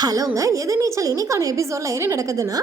ஹலோங்க எதிர்நீச்சல் இன்னைக்கான எபிசோட்ல என்ன நடக்குதுன்னா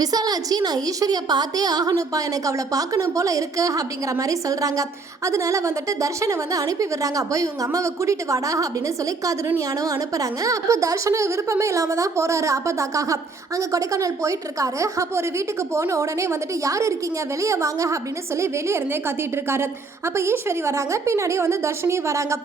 விசாலாச்சி நான் ஈஸ்வரியை பார்த்தே ஆகணும்ப்பா. எனக்கு அவளை பார்க்கணும் போல இருக்கு அப்படிங்கிற மாதிரி சொல்றாங்க. அதனால வந்துட்டு தர்ஷனை வந்து அனுப்பி விடுறாங்க. போய் இவங்க அம்மாவை கூட்டிட்டு வாடா அப்படின்னு சொல்லி காதுருன்னு ஞானம் அனுப்புறாங்க. அப்போ தர்ஷன விருப்பமே இல்லாம தான் போறாரு அப்போ தாக்காக அங்க கொடைக்கானல் போயிட்டு இருக்காரு அப்போ ஒரு வீட்டுக்கு போன உடனே வந்துட்டு யார் இருக்கீங்க? வெளியே வாங்க அப்படின்னு சொல்லி வெளியே இருந்தே கத்திட்டு இருக்காரு. அப்போ ஈஸ்வரி வராங்க பின்னாடியே வந்து தர்ஷினியும் வராங்க.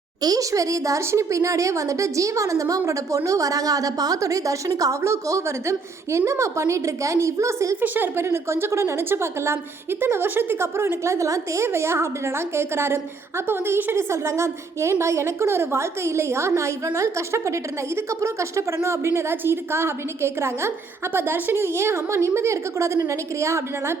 ஈஸ்வரி தர்ஷினி பின்னாடியே வந்துட்டு ஜீவானந்தமாக அவங்களோட பொண்ணு வராங்க. அதை பார்த்தோடனே தர்ஷனுக்கு அவ்வளோ கோவம் வருது. என்னம்மா பண்ணிட்டு இருக்க? நீ இவ்வளோ செல்ஃபிஷாக இருப்பேன்னு எனக்கு கொஞ்சம் கூட நினச்சி பார்க்கலாம். இத்தனை வருஷத்துக்கு அப்புறம் எனக்குலாம் இதெல்லாம் தேவையா? அப்படின்லாம் கேட்குறாரு அப்போ வந்து ஈஸ்வரி சொல்கிறாங்க ஏன்டா எனக்குன்னு ஒரு வாழ்க்கை இல்லையா? நான் இவ்வளோ நாள் கஷ்டப்பட்டுட்டு இருந்தேன். இதுக்கப்புறம் கஷ்டப்படணும் அப்படின்னு ஏதாச்சும் இருக்கா? அப்படின்னு கேட்குறாங்க அப்போ தர்ஷினியும் ஏன் அம்மா நிம்மதியாக இருக்கக்கூடாதுன்னு நினைக்கிறியா? அப்படின்னுலாம்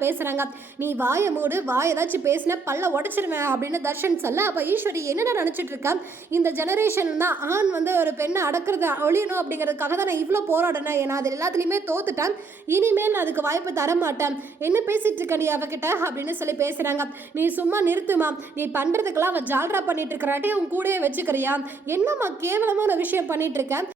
பேசுகிறாங்க நீ வாயை மூடு. வாய் ஏதாச்சும் பேசின பல்ல உடச்சிருவேன் அப்படின்னு தர்ஷன் சொல்ல அப்போ ஈஸ்வரி என்னென்ன நினச்சிட்டு இருக்கேன் இந்த ஜெனரேஷன் தான் ஆண் வந்து ஒரு பெண்ணை அடக்கிறத ஒழியணும் அப்படிங்கிறதுக்காக தான் நான் இவ்வளோ போராடினேன். ஏன்னா அது எல்லாத்துலேயுமே தோத்துட்டேன். இனிமேல் நான் அதுக்கு வாய்ப்பு தர மாட்டேன் என்ன பேசிட்டு இருக்க நீ அவகிட்ட? அப்படின்னு சொல்லி பேசுகிறாங்க நீ சும்மா நிறுத்துமா? நீ பண்ணுறதுக்கெல்லாம் அவன் ஜால்ரா பண்ணிட்டு இருக்கிறாட்டே உன் கூடயே வச்சுக்கிறியா? என்னம்மா கேவலமான விஷயம் பண்ணிட்டு இருக்கேன்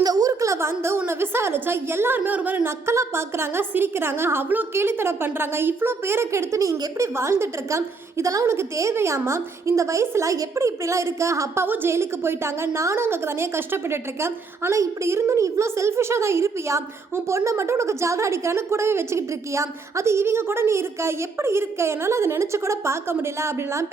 இந்த ஊருக்குள்ளே வந்து உன்னை விசாரிச்சா எல்லாருமே ஒரு மாதிரி நக்கலாக பார்க்குறாங்க சிரிக்கிறாங்க அவ்வளோ கேலித்தனம் பண்ணுறாங்க இவ்வளோ பேரை கெடுத்து நீ இங்கே எப்படி வாழ்ந்துட்டு இருக்க? இதெல்லாம் உனக்கு தேவையாமா இந்த வயசில் எப்படி இப்படிலாம் இருக்க? அப்பாவும் ஜெயிலுக்கு போயிட்டாங்க. நானும் அங்கே தனியாக கஷ்டப்பட்டுட்டு இருக்கேன். ஆனால் இப்படி இருந்து நீ இவ்வளோ செல்ஃபிஷாக தான் இருப்பியா? உன் பொண்ணை மட்டும் உனக்கு ஜாலரா அடிக்கிறான்னு கூடவே வச்சுக்கிட்டு இருக்கியா? அது இவங்க கூட நீ இருக்க. எப்படி இருக்க? என்னால் அதை நினச்சி கூட பார்க்க முடியல அப்படின்லாம்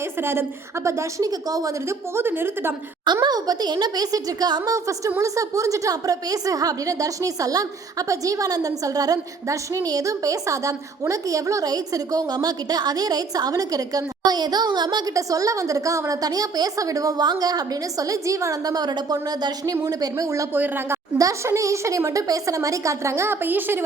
பேசுகிறாரு அப்போ தர்ஷினிக்கு கோவம் வந்துடுது. போது நிறுத்திட்டான். அம்மாவை பற்றி என்ன பேசிட்டு இருக்க? அம்மாவை ஃபஸ்ட்டு முழுசாக புரிஞ்சுட்டு அப்புறம் பேசு அப்படின்னு தர்ஷினி சொல்லலாம். அப்போ ஜீவானந்தம் சொல்கிறாரு தர்ஷினி நீ எதுவும் பேசாத. உனக்கு எவ்வளோ ரைட்ஸ் இருக்கோ உங்கள் அம்மா கிட்ட அதே ரைட்ஸ் அவனுக்கு இருக்கு. அவன் ஏதோ அவங்க அம்மா கிட்ட சொல்ல வந்திருக்கான். அவனை தனியாக பேச விடுவோம் வாங்க அப்படின்னு சொல்லி ஜீவானந்தம் அவரோட பொண்ணு தர்ஷினி மூணு பேருமே உள்ள போயிடுறாங்க. தர்ஷன் ஈஸ்வரி மட்டும் பேசுற மாதிரி காட்டுறாங்க. அப்ப ஈஸ்வரி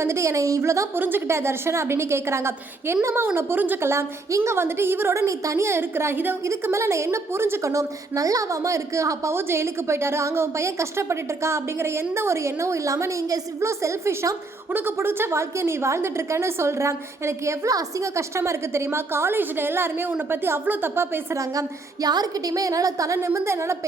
வந்துட்டு என்னை இவ்வளவுதான் புரிஞ்சுக்கிட்ட தர்ஷன் அப்படின்னு கேக்குறாங்க. என்னம்மா உன்னை புரிஞ்சுக்கலாம் இங்க வந்துட்டு இவரோட நீ தனியா இருக்கிறா இதை இதுக்கு மேல நான் என்ன புரிஞ்சுக்கணும்? நல்லாவாமா இருக்கு? அப்பாவும் ஜெயிலுக்கு போயிட்டாரு. அங்க உன் பையன் கஷ்டப்பட்டுட்டு இருக்கா? அப்படிங்கிற எந்த ஒரு எண்ணமும் இல்லாம நீ இங்க இவ்வளோ செல்ஃபிஷா உனக்கு பிடிச்ச வாழ்க்கையை நீ வாழ்ந்துட்டுருக்கேன்னு சொல்கிறேன் எனக்கு எவ்வளோ அசிங்க கஷ்டமாக இருக்குது தெரியுமா? காலேஜில் எல்லாருமே உன்னை பற்றி அவ்வளோ தப்பாக பேசுகிறாங்க யாருக்கிட்டையுமே என்னால் தலை நிமிர்ந்து என்னால்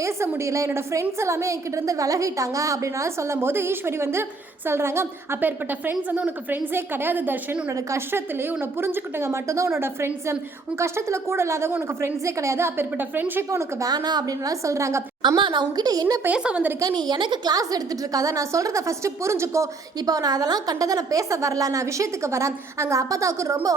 பேச முடியல. என்னோட ஃப்ரெண்ட்ஸ் எல்லாமே என்கிட்ட இருந்து விலகிட்டாங்க அப்படின்னால சொல்லும்போது ஈஸ்வரி வந்து சொல்கிறாங்க அப்பேற்பட்ட ஃப்ரெண்ட்ஸ் வந்து உனக்கு ஃப்ரெண்ட்ஸே கிடையாது தர்ஷன். உன்னோட கஷ்டத்துலேயே உன்னை புரிஞ்சுக்கிட்டவங்க மட்டும்தான் உன்னோட ஃப்ரெண்ட்ஸு உன் கஷ்டத்தில் கூட இல்லாதவங்க உனக்கு ஃப்ரெண்ட்ஸே கிடையாது. அப்பேற்பட்ட ஃப்ரெண்ட்ஷிப்பை உனக்கு வேணாம் அப்படின்லாம் சொல்கிறாங்க அம்மா நான் உங்ககிட்ட என்ன பேச வந்திருக்கேன்? நீ எனக்கு கிளாஸ் எடுத்துட்டு இருக்காத நான் சொல்கிறத ஃபஸ்ட்டு புரிஞ்சுக்கோ. இப்போ நான் அதெல்லாம் கண்டதை நான் பேச வரல. நான் விஷயத்துக்கு வரேன். அங்கே அப்பதாவுக்கு ரொம்ப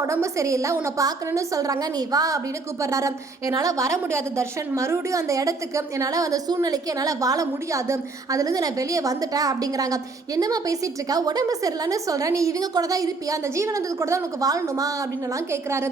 உடம்பு சரியில்லை. உன்னை பார்க்கணும்னு சொல்கிறாங்க நீ வா அப்படின்னு கூப்பிடுறாரு. என்னால் வர முடியாது தர்ஷன். மறுபடியும் அந்த இடத்துக்கு என்னால் அந்த சூழ்நிலைக்கு என்னால் வாழ முடியாது. அதுலேருந்து நான் வெளியே வந்துட்டேன் அப்படிங்கிறாங்க. என்னம்மா பேசிகிட்டு இருக்கா உடம்பு சரியில்லைன்னு சொல்கிறேன் நீ இவங்க கூட தான் இருப்பியா? அந்த ஜீவனந்தது கூட தான் உனக்கு வாழணுமா? அப்படின்னுலாம் கேட்குறாரு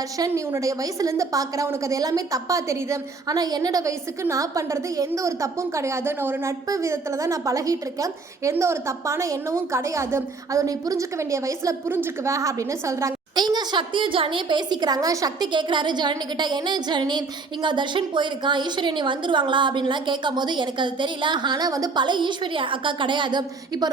தர்ஷன் நீ உன்னுடைய வயசுலேருந்து பார்க்குற. உனக்கு அது எல்லாமே தப்பாக தெரியுது. ஆனால் என்னோட வயசுக்கு நான் பண்ணுறது எந்த ஒரு தப்பும் கிடையாது. நான் ஒரு நட்பு விதத்தில் தான் நான் பழகிட்டு இருக்கேன். எந்த ஒரு தப்பான எண்ணமும் கிடையாது. அதை நீ புரிஞ்சுக்க வேண்டிய வயசில் புரிஞ்சுக்குவேன் அப்படின்னு சொல்கிறாங்க இங்க சக்தியும் ஜானியே பேசிக்கிறாங்க. சக்தி கேட்குறாரு ஜானி கிட்ட என்ன ஜானி? இங்க தர்ஷன் போயிருக்கான். ஈஸ்வரியனி நீ வந்துருவாங்களா? அப்படின்லாம் கேட்கும் போது எனக்கு அது தெரியல. ஆனால் வந்து பல ஈஸ்வரி அக்கா கிடையாது. இப்போ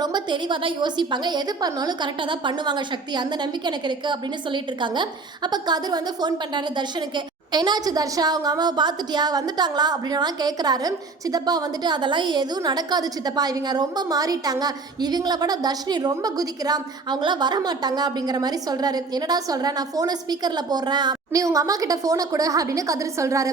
ரொம்ப தெளிவாக தான் யோசிப்பாங்க. எது பண்ணாலும் கரெக்டாக தான் பண்ணுவாங்க சக்தி. அந்த நம்பிக்கை எனக்கு இருக்குது அப்படின்னு சொல்லிட்டு இருக்காங்க. அப்போ கதிர் வந்து ஃபோன் பண்ணுறாரு தர்ஷனுக்கு. என்னாச்சு தர்ஷா? அவங்க அம்மாவை பார்த்துட்டியா? வந்துட்டாங்களா? அப்படின்லாம் கேட்குறாரு சித்தப்பா வந்துட்டு அதெல்லாம் எதுவும் நடக்காது சித்தப்பா. இவங்க ரொம்ப மாறிட்டாங்க. இவங்கள விட தர்ஷினி ரொம்ப குதிக்கிறான் அவங்களாம் வர மாட்டாங்க அப்படிங்கிற மாதிரி சொல்கிறாரு என்னடா சொல்கிறேன் நான் ஃபோனை ஸ்பீக்கரில் போடுறேன். நீ உங்கள் அம்மா கிட்ட ஃபோனை கொடு அப்படின்னு கதிர் சொல்கிறாரு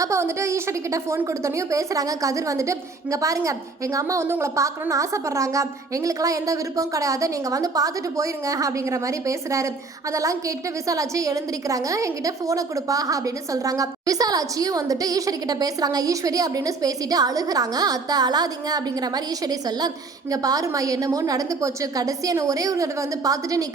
அப்போ வந்துட்டு ஈஸ்வரி கிட்ட ஃபோன் கொடுத்தோனையும் பேசுகிறாங்க கதிர் வந்துட்டு இங்கே பாருங்க எங்கள் அம்மா வந்து உங்களை பார்க்கணுன்னு ஆசைப்பட்றாங்க. எங்களுக்கெல்லாம் எந்த விருப்பம் கிடையாது. நீங்கள் வந்து பார்த்துட்டு போயிருங்க அப்படிங்கிற மாதிரி பேசுகிறாரு அதெல்லாம் கேட்டுட்டு விசாலாச்சி எழுந்திருக்கிறாங்க. என்கிட்ட ஃபோனை கொடுப்பா அப்படின்னு சொல்கிறாங்க விசாலாட்சியும் வந்துட்டு ஈஸ்வரி கிட்ட பேசுகிறாங்க ஈஸ்வரி அப்படின்னு பேசிட்டு அழுகுறாங்க. அத்தை அழாதீங்க அப்படிங்கிற மாதிரி ஈஸ்வரி சொல்ல இங்கே பாருமா என்னமோ நடந்து போச்சு. கடைசி என்னை ஒரே ஒரு தடவை வந்து பார்த்துட்டு நீ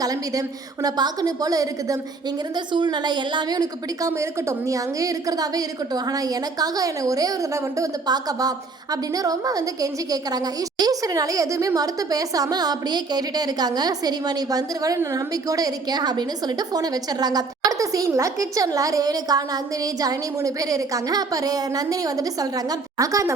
கிளம்பிடு. உன்னை பார்க்கணும் போல இருக்குது. இங்கிருந்த சூழ்நிலை எல்லாமே உனக்கு பிடிக்காம இருக்கட்டும். நீ அங்கேயே இருக்கிறதாவே இருக்கட்டும். ஆனால் எனக்காக என்னை ஒரே ஒரு தடவை வந்துட்டு வந்து பார்க்கவா அப்படின்னு ரொம்ப வந்து கெஞ்சி கேட்குறாங்க ஈஸ்வரனாலே எதுவுமே மறுத்து பேசாம அப்படியே கேட்டுட்டே இருக்காங்க. சரிம்மா நீ வந்துருவன்னு நான் நம்பிக்கையோட இருக்கேன் அப்படின்னு சொல்லிட்டு ஃபோனை வச்சிடுறாங்க. அடுத்த சீன்ல கிச்சன்ல ரேணுகா நந்தினி ஜனனி மூணு பேர் இருக்காங்க. அப்ப ரே- நந்தினி வந்துட்டு சொல்றாங்க அக்கா அந்த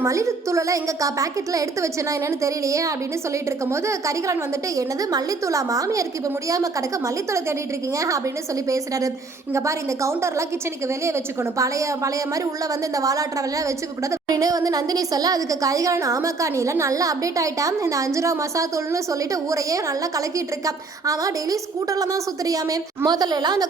மல்லித்தூளெல்லாம் எங்கக்கா பாக்கெட்ல எடுத்து வச்சேனா என்னன்னு தெரியலையே அப்படின்னு சொல்லிட்டு இருக்கும்போது கரிகாலன் வந்துட்டு என்னது மல்லித்தூளா? மாமியாருக்கு இப்ப முடியாம கிடக்க மல்லித்தூளை தேடிட்டு இருக்கீங்க? அப்படின்னு சொல்லி பேசுறாரு. இங்க பாரு இந்த கவுண்டர்லாம் கிச்சனுக்கு வெளியே வச்சுக்கணும். பழைய பழைய மாதிரி உள்ள வந்து இந்த வாலாட்டுற வேலையெல்லாம் வச்சுக்க கூடாது அப்படின்னு வந்து நந்தினி சொல்ல அதுக்கு கைகாரன் ஆமாக்கா நீல நல்லா அப்டேட் ஆயிட்டான் இந்த அஞ்சு ரூபா மசாத்தூள்னு சொல்லிட்டு ஊரையே நல்லா கலக்கிட்டு இருக்கா. அவன் டெய்லி ஸ்கூட்டர்ல தான் சுத்துறியாமே. முதல்ல எல்லாம் அந்த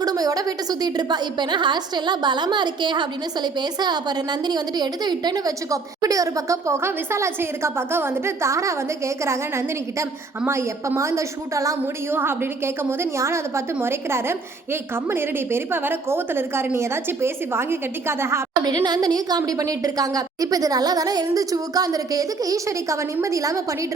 குடும்பையோட வீட்டு சுத்திட்டு இருப்பா. இப்போ என்ன ஹேர் ஸ்டைல்லாம் பலமா இருக்கே அப்படின்னு சொல்லி பேச அப்புறம் நந்தினி வந்துட்டு எடுத்து விட்டேன்னு வச்சுக்கோ. இப்படி ஒரு பக்கம் போக விசாலாட்சி இருக்க பக்கம் வந்துட்டு தாரா வந்து கேட்குறாங்க நந்தினி கிட்ட. அம்மா எப்பமா இந்த ஷூட்டெல்லாம் முடியும் அப்படின்னு கேட்கும் போது ஞானம் அதை பார்த்து முறைக்கிறாரு. ஏய் கம்மு இருடி பெரியப்பா வேற கோவத்துல இருக்காரு. நீ ஏதாச்சும் பேசி வாங்கி கட்டிக்காத. அப்படின்னு நந்தினியும் காமெடி பண்ணிட்டு இருக்காங்க. இப்போ இது நல்லா தானே எழுந்துச்சு உட்காந்துருக்கு எதுக்கு ஈஸ்வரிக்கு அவன் நிம்மதி இல்லாம பண்ணிட்டு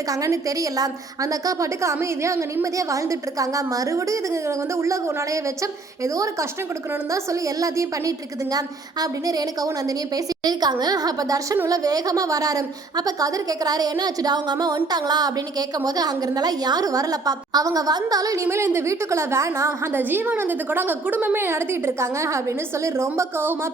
இருக்காங்கன்னு தெரியல. அந்த அக்கா பாட்டுக்கு அமைதியா அங்க நிம்மதியா வாழ்ந்துட்டு இருக்காங்க. மறுபடியும் இதுங்க வந்து உள்ள நுழைய வச்சு ஏதோ ஒரு கஷ்டம் கொடுக்கணும்னு தான் சொல்லி எல்லாத்தையும் பண்ணிட்டு இருக்குதுங்க. அப்படின்னு ரேணுகாவும் நந்தினியும் பேசிட்டு இருக்காங்க. அப்ப தர்ஷன் உள்ள வேகமா வராரு. அப்ப கதிர் கேக்குறாரு என்ன ஆச்சுடா அவங்க அம்மா வந்துட்டாங்களா? அப்படின்னு கேட்கும் போது அங்க இருந்தாலும் யாரும் வரலப்பா. அவங்க வந்தாலும் இனிமேல் இந்த வீட்டுக்குள்ள வேணாம். அந்த ஜீவானந்தத்தை கூட அங்க குடும்பமே நடத்திட்டு இருக்காங்க. அப்படின்னு சொல்லி ரொம்ப கோவமாக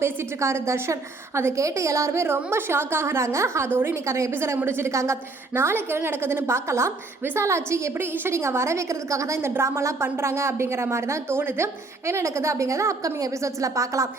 பேசிகிட்டு இருக்காரு தர்ஷன். அதை கேட்டு எல்லாருமே ரொம்ப ஷாக் ஆகுறாங்க. அதோட இன்னைக்கு எபிசோட முடிச்சிருக்காங்க. நாளைக்கு என்ன நடக்குதுன்னு பார்க்கலாம். விசாலாட்சி எப்படி ஈஸ்வரிங்க வர வைக்கிறதுக்காக தான் இந்த ட்ராமாலாம் பண்ணுறாங்க அப்படிங்கிற மாதிரி தான் தோணுது. என்ன நடக்குது அப்படிங்கிறத அப்கமிங் எபிசோட்ஸில் பார்க்கலாம்.